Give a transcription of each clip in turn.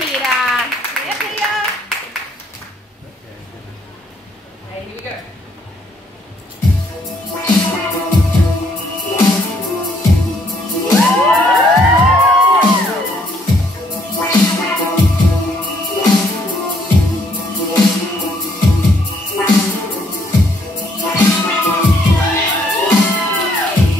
Peter. Yeah, Peter. Okay, here we go.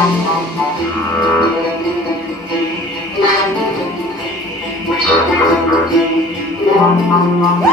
Thank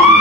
you.